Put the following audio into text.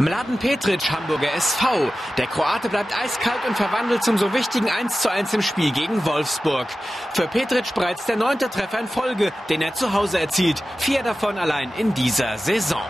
Mladen Petric, Hamburger SV. Der Kroate bleibt eiskalt und verwandelt zum so wichtigen 1:1 im Spiel gegen Wolfsburg. Für Petric bereits der neunte Treffer in Folge, den er zu Hause erzielt. Vier davon allein in dieser Saison.